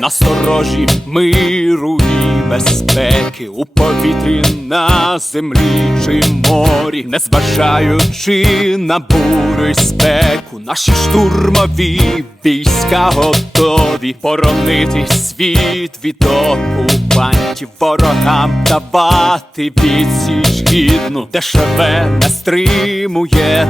насторожі миру і безпеки. У повітрі на землі чи морі, не зважаючи на бурю й спеку, наші штурмові війська готові боронити світ від окупантів, ворогам давати відсіч гідну, дешеве не стримує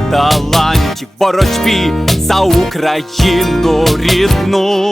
талантів, боротьбі за Україну рідну.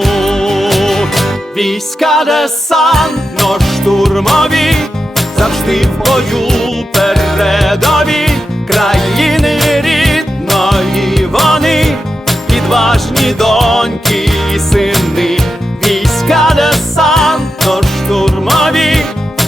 Війська десантно штурмові, завжди в бою передові. Країни рідної вони, відважні доньки і сини, війська десантно штурмові,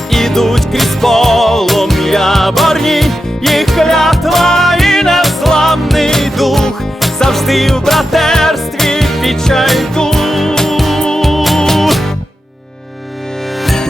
ідуть крізь полум'я борні, їх клятва і незламний дух, завжди в братерстві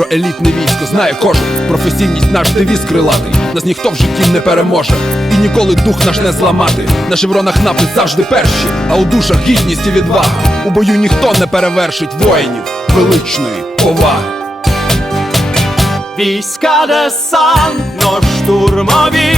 Про елітне військо. Знає кожен. Професійність наш девіз крилатий. Нас ніхто в житті не переможе. І ніколи дух наш не зламати. На шевронах напис завжди перші А у душах гідність і відвага. У бою ніхто не перевершить воїнів Величної поваги. Війська десантно штурмові,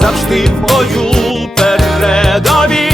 завжди в бою передові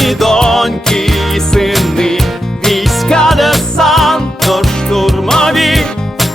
відважні доньки і сини, війська десантно штурмові,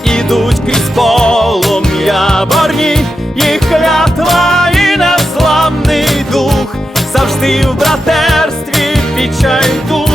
ідуть крізь полум'я борні, їх клятва і незламний дух, завжди в братерстві відчайдуть.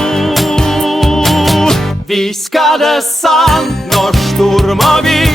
Війська десантно штурмові,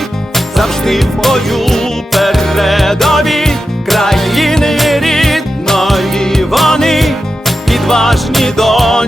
завжди в бою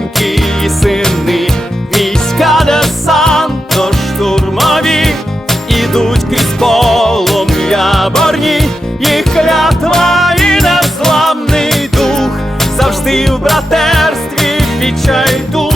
доньки і сини, війська десанто штурмові, ідуть крізь полум'я борні, їх клятва і незламний дух, завжди в братерстві відчайдуть.